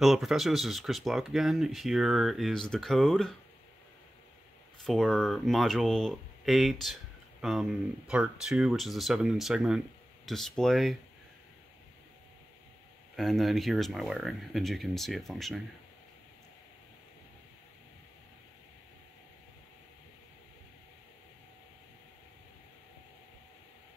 Hello, Professor. This is Kris Blouch again. Here is the code for Module 8, um, Part 2, which is the 7 segment display. And then here's my wiring, and you can see it functioning.